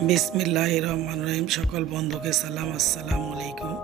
বিসমিল্লাহ রহমান রহিম। সকল বন্ধুকে সালাম, আসসালামু আলাইকুম।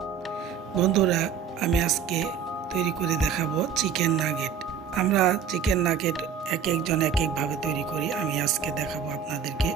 বন্ধুরা, আমি আজকে তৈরি করে দেখাবো চিকেন নাগেট। আমরা চিকেন নাগেট এক একজন এক একভাবে তৈরি করি। আমি আজকে দেখাবো আপনাদেরকে।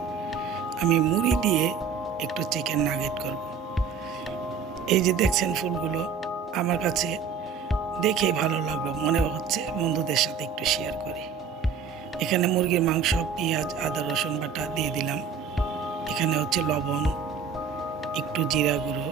আমি মুড়ি দিয়ে একটু চিকেন নাগেট করব। এই যে দেখছেন ফুলগুলো, আমার কাছে দেখেই ভালো লাগল, মনে হচ্ছে বন্ধুদের সাথে একটু শেয়ার করি। এখানে মুরগির মাংস, পেঁয়াজ, আদা, রসুন বাটা দিয়ে দিলাম। এখানে হচ্ছে লবণ, একটু জিরা গুঁড়ো,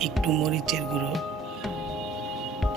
একটু মরিচের গুঁড়ো,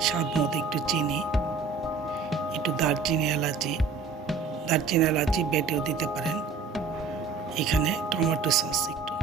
স্বাদ মতো একটু চিনি, একটু দারচিনি এলাচি। দারচিনি এলাচি বেটেও দিতে পারেন। এখানে টমেটো সস একটু।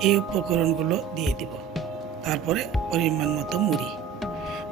এই উপকরণগুলো দিয়ে দিব। তারপরে পরিমাণ মতো মুড়ি।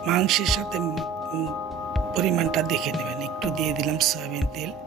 মাংসের সাথে পরিমাণটা দেখে নেবেন। একটু দিয়ে দিলাম সয়াবিন তেল।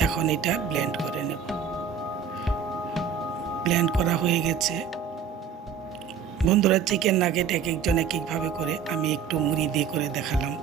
এখন এটা ব্লেন্ড করে নেব। ব্লেন্ড করা হয়ে গেছে। বন্ধুরা চিকেন নাগেট এক একজন এক একভাবে করে আমি একটু মুড়ি দিয়ে করে দেখালাম।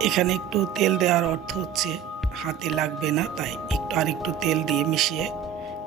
এখানে একটু তেল দেওয়ার অর্থ হচ্ছে, হাতে লাগবে না, তাই একটু আর একটু তেল দিয়ে মিশিয়ে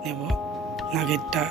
নেব। নাগেটটা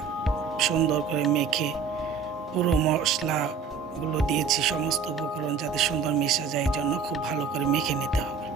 সুন্দর করে মেখে পুরো মশলাগুলো দিয়েছি, সমস্ত উপকরণ যাতে সুন্দর মেশা যায় জন্য খুব ভালো করে মেখে নিতে হবে।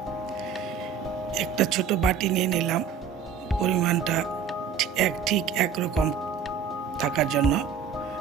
একটা ছোট বাটি নিয়ে নিলাম। পরিমাণটা এক, ঠিক একরকম থাকার জন্য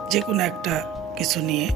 যে কোনো একটা কিছু নিয়ে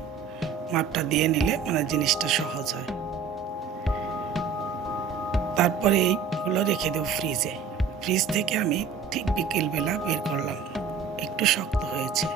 মাপটা দিয়ে নিলে মানে জিনিসটা সহজ হয়। তারপরে এইগুলো রেখে দেবো ফ্রিজে। ফ্রিজ থেকে আমি ঠিক বিকেলবেলা বের করলাম। একটু শক্ত হয়েছে।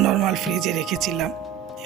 নর্মাল ফ্রিজে রেখেছিলাম।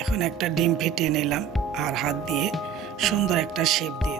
এখন একটা ডিম ফেটিয়ে নিলাম আর হাত দিয়ে সুন্দর একটা শেপ দিয়ে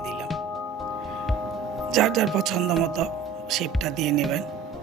যার যার পছন্দ মতো শেপটা দিয়ে নেবেন।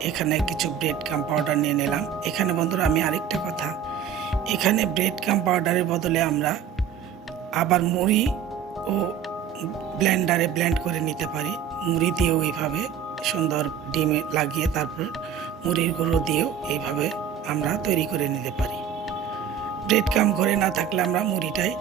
এখানে কিছু ব্রেড কাম পাউডার নিয়ে নিলাম। এখানে বন্ধুরা আমি আরেকটা কথা। এখানে ব্রেড কাম পাউডারের বদলে আমরা আবার মুড়ি ও ব্লেন্ডারে ব্লেন্ড করে নিতে পারি। মুড়ি দিয়েও এইভাবে সুন্দর ডিমে লাগিয়ে তারপর মুড়ির গুঁড়ো দিয়েও এইভাবে আমরা তৈরি করে নিতে পারি। ব্রেড কাম করে না থাকলে আমরা মুড়িটাই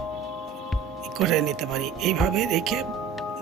করে নিতে পারি। এইভাবে রেখে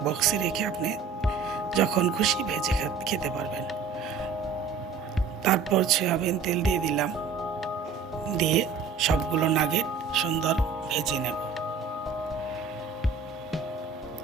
বক্সে রেখে আপনি যখন খুশি ভেজে খেতে পারবেন। তারপর সয়াবিন তেল দিয়ে দিলাম। দিয়ে সবগুলো নাগেট সুন্দর ভেজে নেব।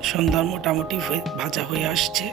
সুন্দর মোটামুটি ভাজা হয়ে আসছে।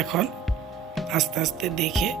এখন আস্তে আস্তে দেখে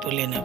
তুলে নেব।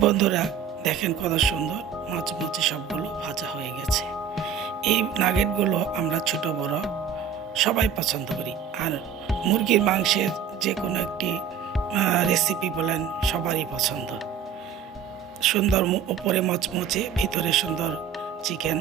বন্ধুরা দেখেন কত সুন্দর, মচমচে সবগুলো ভাজা হয়ে গেছে। এই নাগেটগুলো আমরা ছোট, বড় সবাই পছন্দ করি। আর মুরগির মাংসের যে কোনো একটি রেসিপি বলেন, সবারই পছন্দ। সুন্দর উপরে মচমচে, ভিতরে সুন্দর চিকেন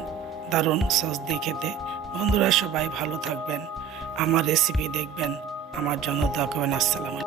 দারুণ সস দিয়ে খেতে। বন্ধুরা সবাই ভালো থাকবেন, আমার রেসিপি দেখবেন, আমার জন্য দোয়া করবেন। আসসালামু।